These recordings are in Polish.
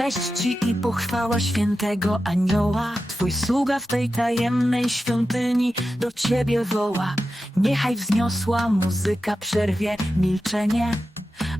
Cześć Ci i pochwała świętego anioła. Twój sługa w tej tajemnej świątyni do Ciebie woła. Niechaj wzniosła muzyka przerwie milczenie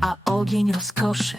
A ogień rozkoszy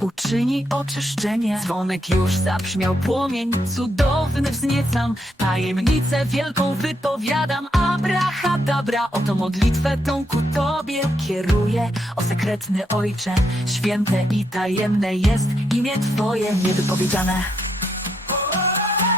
uczyni oczyszczenie. Dzwonek już zabrzmiał płomień cudowny wzniecam Tajemnicę wielką wypowiadam. Abrahadabra Oto modlitwę tą ku Tobie kieruję. O sekretny Ojcze, święte i tajemne jest imię Twoje niewypowiedziane.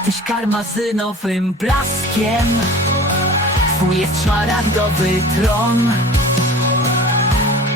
Tyś karmazynowym blaskiem. Twój jest szmaragdowy tron.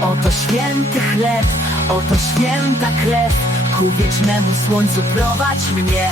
Oto święty chleb, oto święta krew. Ku wiecznemu słońcu prowadź mnie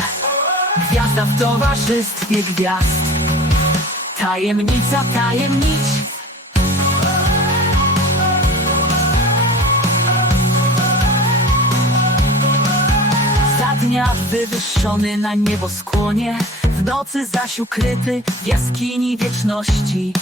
Gwiazda w towarzystwie gwiazd. Tajemnica tajemnic. Za dnia wywyższony na nieboskłonie W nocy zaś ukryty w jaskini wieczności.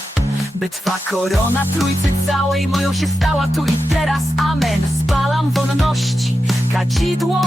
By Twa korona trójcy całej moją się stała tu i teraz. Amen. Spalam wonności. Kadzidło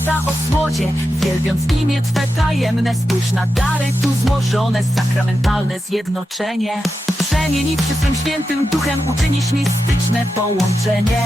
Ku świata osłodzie Wielbiąc imię Twe tajemne Spójrz na dary tu złożone Sakramentalne zjednoczenie. Przemieniwszy swym świętym duchem Uczynisz mistyczne połączenie.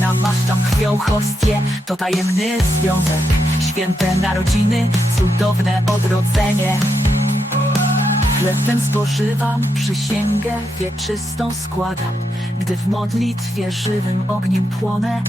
Namaszczam krwią hostię, to tajemny związek. Święte narodziny, cudowne odrodzenie. Chleb ten spożywam, przysięgę wieczystą składam. Gdy w modlitwie żywym ogniem płonę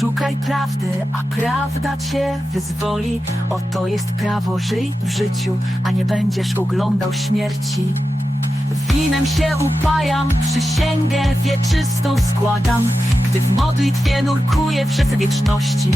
Szukaj prawdy, a prawda cię wyzwoli. Oto jest prawo, żyj w życiu, a nie będziesz oglądał śmierci. Winem się upajam, przysięgę wieczystą składam. Gdy w modlitwie nurkuję przez wieczności.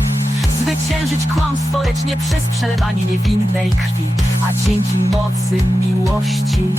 Zwyciężyć kłamstwo, lecz nie przez przelewanie niewinnej krwi A dzięki mocy miłości.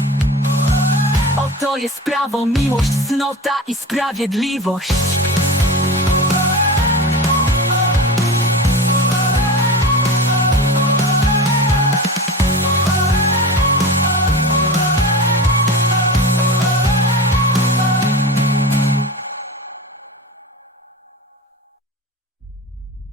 Oto jest prawo, miłość, cnota i sprawiedliwość